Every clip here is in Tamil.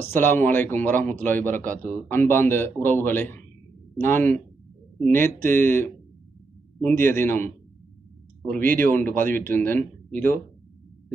அஸ்லாம் அலைக்கும் வரஹ்மத்துல்லாஹி வரகாத்து அன்பார்ந்த உறவுகளே நான் நேற்று முந்தைய தினம் ஒரு வீடியோ ஒன்று பதிவிட்டிருந்தேன். இதோ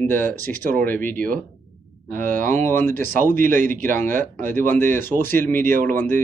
இந்த சிஸ்டரோட வீடியோ. அவங்க வந்துட்டு சவுதியில் இருக்கிறாங்க. இது வந்து சோஷியல் மீடியாவில் வந்து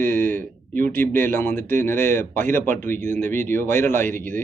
யூடியூப்ல எல்லாம் வந்துட்டு நிறைய பகிரப்பட்டிருக்குது இந்த வீடியோ வைரலாக இருக்குது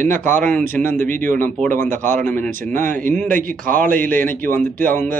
என்ன காரணம்னு சொன்னால் இந்த வீடியோ நான் போட வந்த காரணம் என்னன்னு சொன்னால் இன்றைக்கு காலையில் எனக்கு வந்துட்டு அவங்க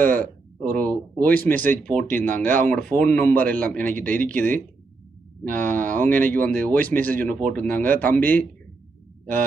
ஒரு வாய்ஸ் மெசேஜ் போட்டிருந்தாங்க. அவங்களோட ஃபோன் நம்பர் எல்லாம் என்கிட்ட இருக்குது. அவங்க எனக்கு வந்து வாய்ஸ் மெசேஜ் ஒன்று போட்டிருந்தாங்க. தம்பி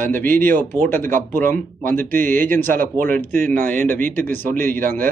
இந்த வீடியோ போட்டதுக்கு அப்புறம் வந்துட்டு ஏஜென்ட்ஸால் கோல் எடுத்து நான் என் வீட்டுக்கு சொல்லியிருக்கிறாங்க.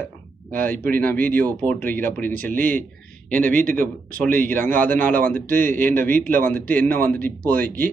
இப்படி நான் வீடியோ போட்டிருக்கிறேன் அப்படின்னு சொல்லி என் வீட்டுக்கு சொல்லியிருக்கிறாங்க. அதனால் வந்துட்டு என் வீட்டில் வந்துட்டு என்ன வந்துட்டு இப்போதைக்கு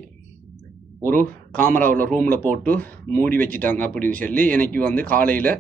ஒரு காமராவில் ரூமில் போட்டு மூடி வச்சிட்டாங்க அப்படின்னு சொல்லி எனக்கு வந்து காலையில்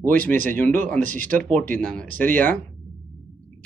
வாய்ஸ் மெசேஜ் உண்டு. அந்த சிஸ்டர் போட்டிருந்தாங்க. சரியா?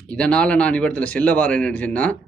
இதனால் நான் இவரத்தில் செல்ல வரேன்னு சொன்னால்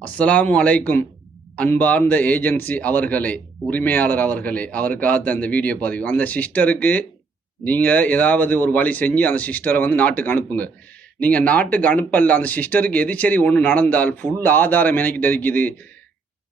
அஸ்லாம் அலைக்கும் அன்பார்ந்த ஏஜென்சி அவர்களே உரிமையாளர் அவர்களே அவருக்காக அந்த வீடியோ பதிவு. அந்த சிஸ்டருக்கு நீங்கள் ஏதாவது ஒரு வழி செஞ்சு அந்த சிஸ்டரை வந்து நாட்டுக்கு அனுப்புங்க. நீங்கள் நாட்டுக்கு அனுப்பல அந்த சிஸ்டருக்கு எது சரி ஒன்று நடந்தால் ஃபுல் ஆதாரம் எனக்கிட்ட இருக்குது.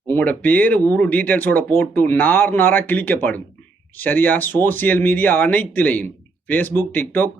உங்களோட பேர் ஊரு டீட்டெயில்ஸோட போட்டு நார் நாராக கிழிக்கப்படும். சரியா? சோசியல் மீடியா அனைத்துலேயும். ஃபேஸ்புக் டிக்டாக்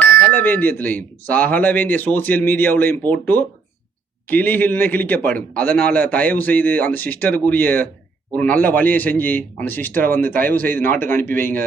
சகல வேண்டியத்துலையும் சகல வேண்டிய சோசியல் மீடியாவிலையும் போட்டு கிளிகள்னு கிழிக்கப்படும் அதனால் தயவு செய்து அந்த சிஸ்டருக்குரிய ஒரு நல்ல வழியை செஞ்சு அந்த சிஸ்டரை வந்து தயவு செய்து நாட்டுக்கு அனுப்பி வைங்க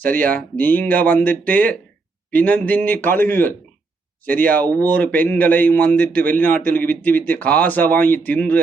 சரியா நீங்கள் வந்துட்டு பிணந்தின்னி கழுகுகள் சரியா ஒவ்வொரு பெண்களையும் வந்துட்டு வெளிநாட்டுக்கு விற்று விற்று காசை வாங்கி தின்ற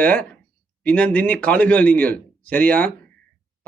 பிணந்தின்னி கழுகுகள் நீங்கள் சரியா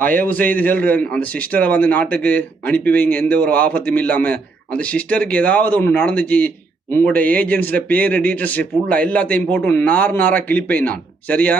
தயவு செய்து சொல்கிறேன் அந்த சிஸ்டரை வந்து நாட்டுக்கு அனுப்பி வைங்க. எந்த ஒரு ஆபத்தும் இல்லாமல் அந்த சிஸ்டருக்கு ஏதாவது ஒன்று நடந்துச்சு உங்களோட ஏஜென்ஸியோட பேர் டீட்டெயில்ஸ் ஃபுல்லாக எல்லாத்தையும் போட்டு நார் நாராக கிழிப்பேன் நான். சரியா?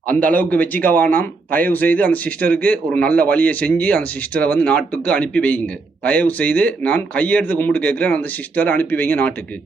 அந்த அளவுக்கு வச்சுக்க வேணாம் தயவு செய்து அந்த சிஸ்டருக்கு ஒரு நல்ல வழியை செஞ்சு அந்த சிஸ்டரை வந்து நாட்டுக்கு அனுப்பி வைங்க தயவு செய்து நான் கையெடுத்து கும்பிட்டு கேட்குறேன். அந்த சிஸ்டரை அனுப்பி வைங்க நாட்டுக்கு.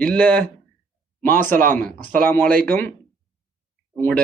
இல்லை மாசலாம. அஸ்ஸலாமு வலைக்கம் உங்களோட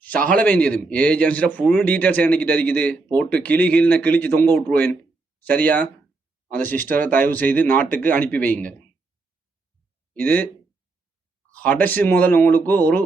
சகல வேண்டியதும். ஏஜென்சியோட ஃபுல் டீட்டெயில்ஸ் என்கிட்ட இருக்குது. போட்டு கிளி கிளின கிழிச்சு தொங்க விட்ருவேன் சரியா? அந்த சிஸ்டரை தயவு செய்து நாட்டுக்கு அனுப்பி வைங்க இது கடைசி முதல் உங்களுக்கு ஒரு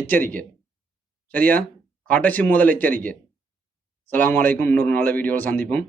எச்சரிக்கை. சரியா? கடைசி முதல் எச்சரிக்கை. அலாம் வலைக்கும் இன்னொரு நல்ல வீடியோவில் சந்திப்போம்.